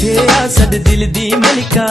ਕਿੱਥੇ ਆ ਸਾਡੇ ਦਿਲ ਦੀ ਮਲਿਕਾ।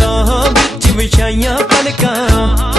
ਰਾਹਾਂ ਵਿੱਚ ਵਿਛਾਈਆਂ ਪਲਕਾਂ।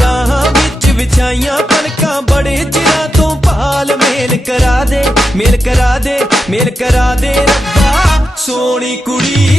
ਰਾਹਾਂ ਵਿੱਚ ਵਿਛਾਈਆਂ ਪਲਕਾਂ, ਬੜੇ ਚਿਰਾਂ ਤੋਂ ਪਾਲ ਮੇਲ ਕਰਾ ਦੇ, ਮੇਲ ਕਰਾ ਦੇ, ਮੇਲ ਕਰਾ ਦੇ ਰੱਬਾ। ਸੋਹਣੀ ਕੁੜੀ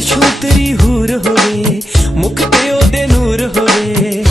ਅਰਸ਼ੋਂ ਤੇਰੀ ਹੂਰ ਹੋਵੇ, ਮੁਖ ਤੇ ਉਹਦੇ ਨੂਰ ਹੋਵੇ।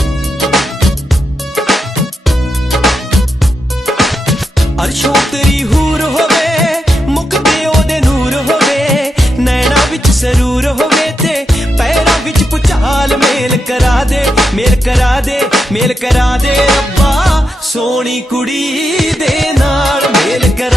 ਅਰਸ਼ੋਂ ਤੇਰੀ ਹੂਰ ਹੋਵੇ, ਮੁਖ ਤੇ ਉਹਦੇ ਨੂਰ ਹੋਵੇ। ਨੈਣਾ ਵਿੱਚ ਸਰੂਰ ਹੋਵੇ ਤੇ ਪੈਰਾਂ ਵਿੱਚ ਪੁਚਾਲ ਮੇਲ ਕਰਾ ਦੇ, ਮੇਲ ਕਰਾ ਦੇ, ਮੇਲ ਕਰਾ ਦੇ ਰੱਬਾ। ਸੋਹਣੀ ਕੁੜੀ ਦੇ ਨਾਲ ਮੇਲ ਕਰਾ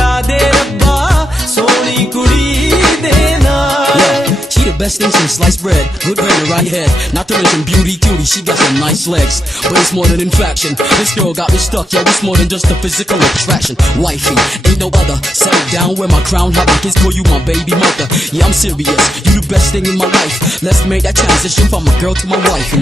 best thing since sliced bread. Good brain right head. Not to mention beauty, cutie, she got some nice legs. But it's more than infraction. This girl got me stuck, yo, it's more than just a physical attraction. Wifey, ain't no other. Settle down where my crown, have my kids call you my baby mother. Yeah, I'm serious, you the best thing in my life. Let's make that transition from a girl to my wife.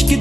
इश्क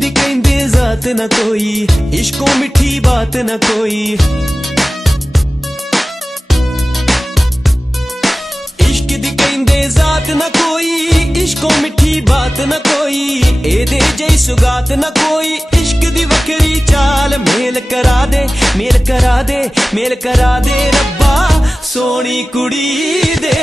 ਇਸ਼ਕੋਂ ਮਿੱਠੀ ਬਾਤ ਨਾ ਕੋਈ, ਇਹਦੇ ਜਈ ਸੁਗਾਤ ਨਾ ਕੋਈ। ਇਸ਼ਕ ਦੀ ਵੱਖਰੀ ਚਾਲ ਮੇਲ ਕਰਾ ਦੇ, ਮੇਲ ਕਰਾ ਦੇ, ਮੇਲ ਕਰਾ ਦੇ ਰੱਬਾ। ਸੋਹਣੀ ਕੁੜੀ ਦੇ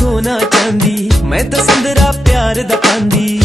ਸੋਨਾ ਚਾਂਦੀ। ਮੈਂ ਤਾਂ ਸੰਦਰਾ ਪਿਆਰ ਦਾ ਪਾਂਦੀ।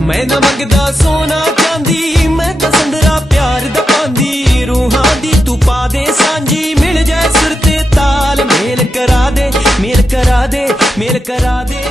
ਮੈਂ ਨਾ ਮੰਗਦਾ ਸੋਨਾ ਚਾਂਦੀ। ਮੈਂ ਤਾਂ ਸੰਦਰਾ ਪਿਆਰ ਦਾ ਪਾਂਦੀ। ਰੂਹਾਂ ਦੀ ਤੂੰ ਪਾ ਦੇ ਸਾਂਝੀ। ਮਿਲ ਜਾਏ ਸੁਰ ਤੇ ਤਾਲ, ਮੇਲ ਕਰਾ ਦੇ, ਮੇਲ ਕਰਾ ਦੇ, ਮੇਲ ਕਰਾ ਦੇ।